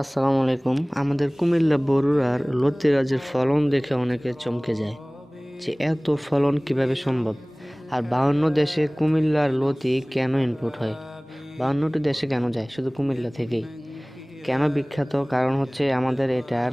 আসসালামু আলাইকুম। আমাদের কুমিল্লা বরুড়ার লতিরাজের ফলন দেখে অনেকে চমকে যায় যে এত ফলন কীভাবে সম্ভব? আর বাউন্ন দেশে কুমিল্লার লতি কেন ইনপুট হয়? বাউন্নটি দেশে কেন যায়? শুধু কুমিল্লা থেকেই। কেন বিখ্যাত? কারণ হচ্ছে আমাদের এটার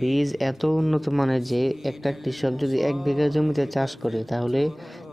বীজ এত উন্নত মানের যে একটা কৃষক যদি এক বিঘা জমিতে চাষ করে, তাহলে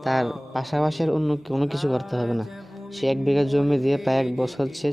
তার পাশাপাশি অন্য কোনো কিছু করতে হবে না। সে এক বিঘা জমি দিয়ে প্রায় এক বছর সে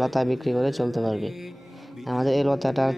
লতা বিক্রি করে চলতে পারবে। আমাদের এই লতাটার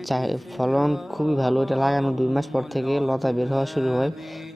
ফলন খুবই ভালো। এটা লাগানো দুই মাস পর থেকে লতা বের হওয়া শুরু হয়।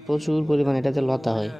প্রচুর পরিমাণে এটাতে লতা হয়।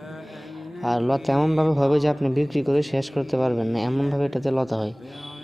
আর লতা এমনভাবে হবে যে আপনি বিক্রি করে শেষ করতে পারবেন না। এমনভাবে এটাতে লতা হয়।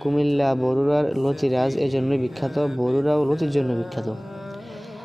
কুমিল্লা, বরুড়ার লতিরাজ এই জন্যই বিখ্যাত। বরুড়া ও লতির জন্য বিখ্যাত।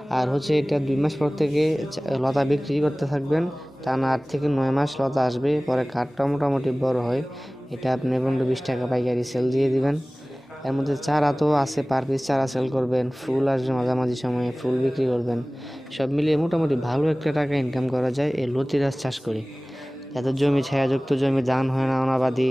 আর হচ্ছে এটা দুই মাস পর থেকে লতা বিক্রি করতে থাকবেন। তা না আট থেকে নয় মাস লতা আসবে। পরে কাঠটা মোটামুটি বড় হয়। এটা আপনি পনেরো বিশ টাকা পাইকারি সেল দিয়ে দিবেন। এর মধ্যে চারা তো আছে, পার পিস চারা সেল করবেন, ফুল আসবে মাঝামাঝি সময়ে, ফুল বিক্রি করবেন। সব মিলিয়ে মোটামুটি ভালো একটা টাকা ইনকাম করা যায় এই লতিরাজ চাষ করে। যাদের জমি, ছায়াযুক্ত জমি, ধান হয় না অনাবাদি।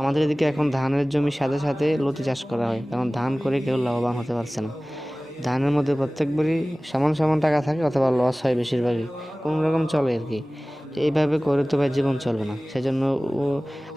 আমাদের এদিকে এখন ধানের জমির সাথে সাথে লতি চাষ করা হয়, কারণ ধান করে কেউ লাভবান হতে পারছে না। ধানের মধ্যে প্রত্যেকবারই সমান সমান টাকা থাকে অথবা লস হয় বেশিরভাগই, কোনো রকম চলে আর কি। তো এইভাবে করে তো ভাই জীবন চলবে না, সেজন্য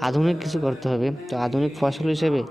আধুনিক কিছু করতে হবে। তো আধুনিক ফসল হিসেবে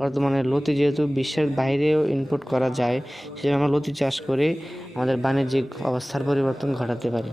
বর্তমানে লতি যেহেতু বিশ্বের বাইরেও ইনপুট করা যায়, সেজন্য আমরা লতি চাষ করে আমাদের বাণিজ্যিক অবস্থার পরিবর্তন ঘটাতে পারি।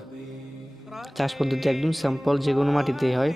চাষ পদ্ধতি একদম সিম্পল যে কোনো মাটিতেই হয়।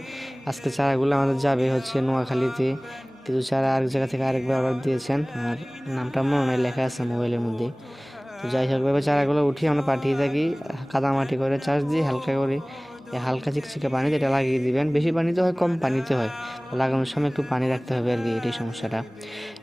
আজকে চারাগুলো আমাদের যাবে হচ্ছে নোয়াখালীতে। কিছু চারা আরেক জায়গা থেকে আরেকবার অর্ডার দিয়েছেন। আর নামটা মনে নাই লেখা আছে মোবাইলের মধ্যে। তো যাই হোক ভাবে চারাগুলো উঠিয়ে আমরা পাঠিয়ে থাকি, কাদা মাটি করে চাষ দিয়ে হালকা করে হালকা চিকচিকে পানিতে এটা লাগিয়ে দিবেন, বেশি পানিতে হয়, কম পানিতে হয়। লাগানোর সময় একটু পানি রাখতে হবে আর কি, এটাই সমস্যাটা।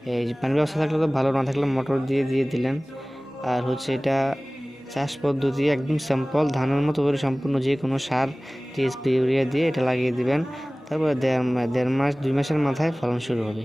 এই পানির ব্যবস্থা থাকলে তো ভালো, না থাকলে মোটর দিয়ে দিয়ে দিলেন। আর হচ্ছে এটা চাষ পদ্ধতি একদম সিম্পল ধানের মতো করে সম্পূর্ণ যে কোনো সার টিএসপি ইউরিয়া দিয়ে এটা লাগিয়ে দিবেন। তারপরে দেড় দেড় মাস, দুই মাসের মাথায় ফলন শুরু হবে।